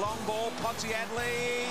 Long ball, Podsiadly.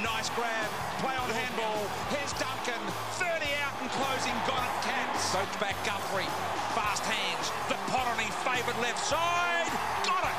Nice grab. Play on handball. Here's Duncan. 30 out and closing. Got it, Cats. Vote back Guthrie. Fast hands. The Pottery favoured left side. Got it.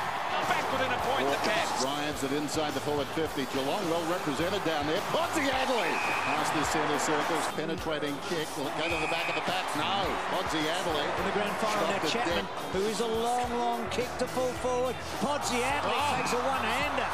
Back within a point, the Cats. Ryans at inside the forward 50. Geelong well represented down there. Podsiadly past the centre circles. Penetrating kick. Will it go to the back of the backs? No. Podsiadly. In the grand final now, Stopped Chapman, deck. who is a long, long kick to full forward. Podsiadly Oh. takes a one-hander.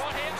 Right hand.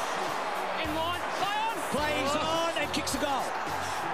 In line. Play on. Plays on and kicks the goal.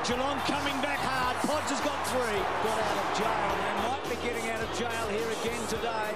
Geelong coming back hard. Pods has got three. Got out of jail. They might be getting out of jail here again today.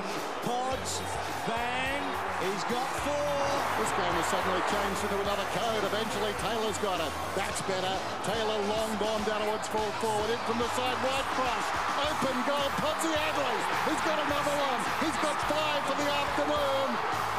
Pods, bang. He's got four. This game has suddenly changed into another code. Eventually, Taylor's got it. That's better. Taylor long bomb down towards full forward. In from the side, right cross. Open goal. Podsiadly. He's got another one. He's got five for the afternoon.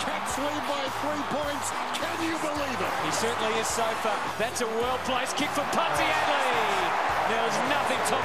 Cats lead by three points. Can you believe it? He certainly is so far. That's a well-placed kick for Putsy Adley. There was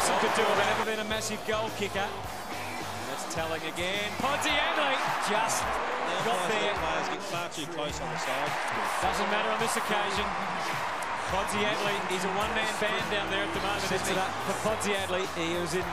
Thompson could do it. Never been a massive goal kicker. That's telling again. Adley just got there. Players get far too close on the side. Doesn't matter on this occasion. Podsiadly, he's a one-man band down there at the moment, isn't he? For Podsiadly, he was in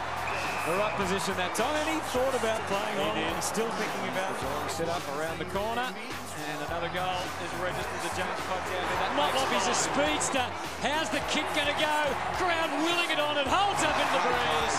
the right position that time, and he thought about playing on. He's still thinking about it. set up around the corner. And another goal is registered to James Podsiadly. That Motlop is a speedster. How's the kick going to go? Ground willing it on. It holds up in the breeze.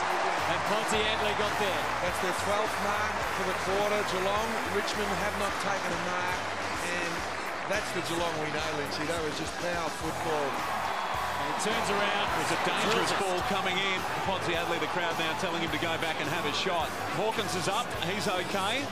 And Podsiadly got there. That's their 12th mark for the quarter. Geelong, Richmond have not taken a mark, and that's the Geelong we know, Lindsay. That was just power football. He turns around. It's a dangerous ball coming in. Podsiadly, the crowd now telling him to go back and have a shot. Hawkins is up. He's okay.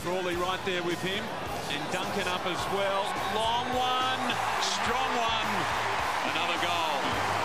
Crawley right there with him. And Duncan up as well. Long one. Strong one. Another goal.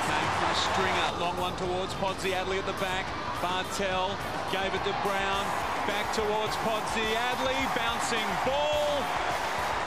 Came from Stringer. Long one towards Podsiadly at the back. Bartel gave it to Brown. Back towards Podsiadly. Bouncing ball.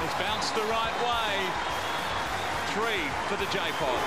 It's bounced the right way. Three for the J-Pod.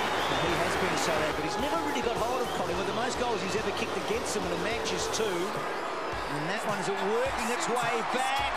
He has been so bad, but he's never really got hold of Collingwood. The most goals he's ever kicked against them in a match is two. And that one is working its way back.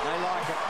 They like it.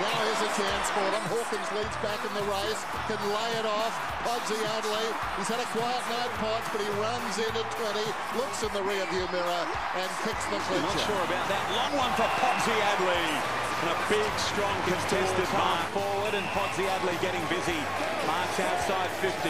Now here's a chance for them. Hawkins leads back in the race, can lay it off. Podsiadly, he's had a quiet night, Pods, but he runs in at 20, looks in the rearview mirror, and kicks the Not sure about that. Long one for Podsiadly. And a big, strong contested mark forward, and Podsiadly getting busy. Marks outside 50.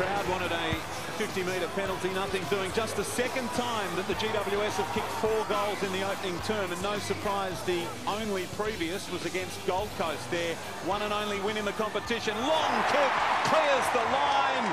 Crowd wanted a 50-metre penalty, nothing doing. Just the second time that the GWS have kicked four goals in the opening term, and no surprise, the only previous was against Gold Coast. Their one and only win in the competition. Long kick, clears the line.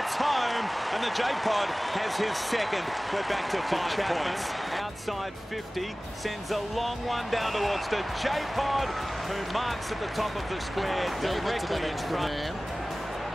It's home, and the J-Pod has his second. We're back to five points. Outside 50, sends a long one down towards the J-Pod, who marks at the top of the square Gave it to directly in front. man.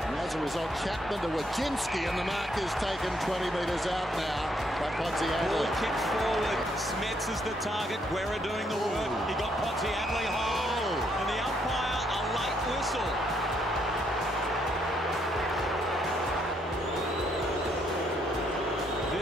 And as a result, Chapman to Wojcinski, and the mark is taken 20 metres out now by Ball Podsiadly. kicked forward. Smedts is the target. Guerra doing the work. He got Podsiadly high. And the umpire, a late whistle.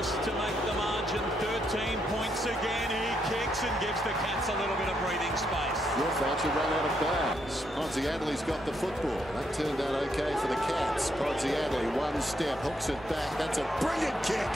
This to make the margin 13 points again. He kicks and gives the Cats a little bit of breathing space. Your fault, you ran out of bounds. Podsiadly's got the football. That turned out okay for the Cats. Podsiadly, one step, hooks it back. That's a brilliant kick.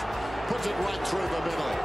Puts it right through the middle.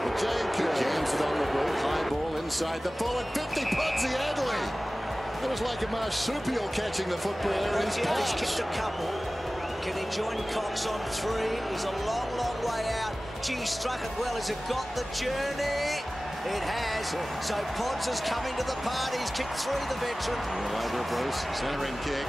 The JQ jams it on the boot. High ball inside the forward 50. Podsiadly. It was like a marsupial catching the football there in He's punch. kicked a couple. Can he join Cox on three? He's a long, long way out. Gee, struck it well. Has it got the journey? It has. So Pods has come into the party. He's kicked three, the veteran. All over Bruce. Centering kick.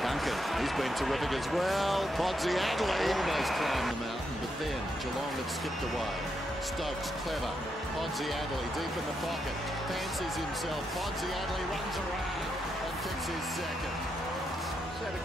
Duncan, he's been terrific as well. Podsiadly almost climbed the mountain, but then Geelong had skipped away. Stokes, clever. Podsiadly deep in the pocket. Fancies himself. Podsiadly runs around and kicks his second.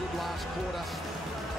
He's good last quarter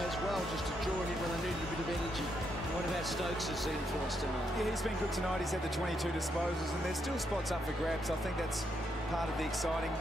as well, just to join in when they needed a bit of energy. What about Stokes' influence tonight? Yeah, he's been good tonight. He's had the 22 disposals, and there's still spots up for grabs. I think that's part of the exciting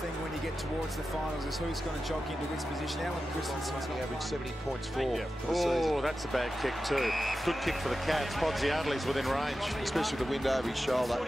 thing when you get towards the finals is who's going to jockey into which position. Allen Christensen's He not averaged 70 points for, for the season. Oh, that's a bad kick too. Good kick for the Cats. Podsiadly's within range. Especially with the wind over his shoulder.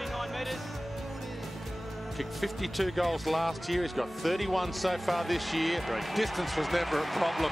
49 metres. Kicked 52 goals last year. He's got 31 so far this year. Distance was never a problem.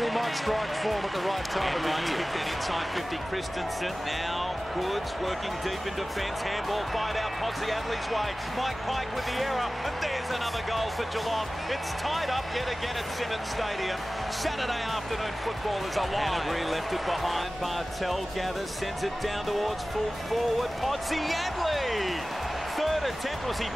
He might strike form at the right time of the year. kicked it inside 50. Christensen now Goods working deep in defence. Handball fired out Podsiadly's way. Mike Pyke with the error. And there's another goal for Geelong. It's tied up yet again at Simonds Stadium. Saturday afternoon football is alive. Canterbury left it behind. Bartel gathers, sends it down towards full forward. Podsiadly! Third attempt. Was he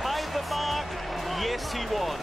made the mark? Yes, he was.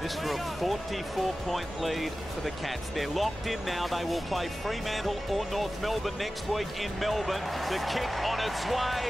This for a 44-point lead for the Cats. They're locked in now. They will play Fremantle or North Melbourne next week in Melbourne. The kick on its way.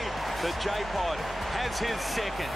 The J-Pod has his second.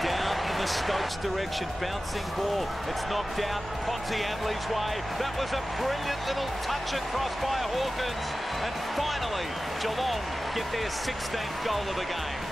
Down in the Stokes direction, bouncing ball. It's knocked out Podsiadly's way. That was a brilliant little touch across by Hawkins. And finally, Geelong get their 16th goal of the game.